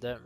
Mm.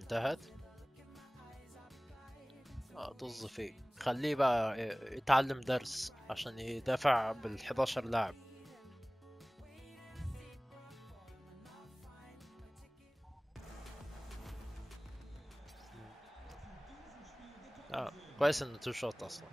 انتهت؟ طز فيه خليه بقى يتعلم درس عشان يدافع بال 11 لاعب. كويس إنه تو شوت أصلا.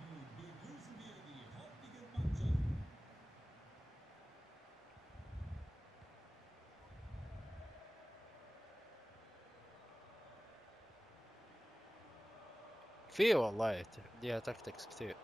في والله ليها تكتكس كتير.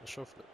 نشوف. له.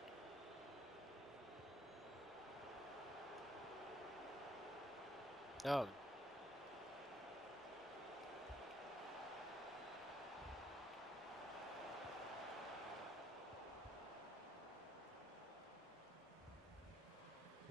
آه.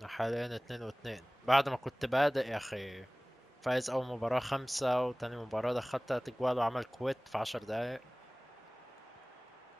حاليا اتنين واتنين. بعد ما كنت بادئ يا أخي فايز أول مباراة خمسة وتاني مباراة دخلت تلات اجوان وعمل quit في عشر دقايق.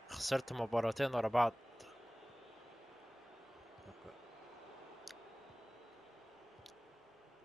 خسرت مباراتين ورا بعض.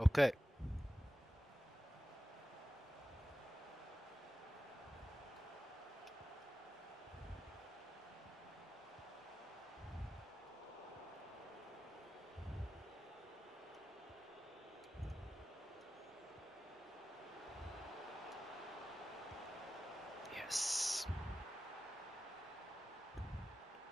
أوكي.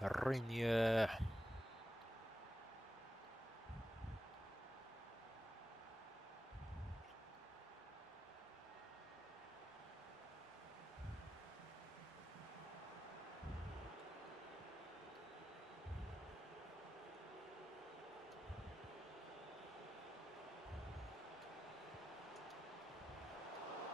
Renier.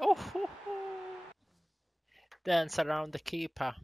Oh, ho, ho. dance around the keeper.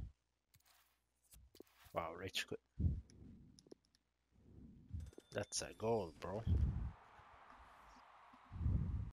Wow, rich good. That's a goal, bro.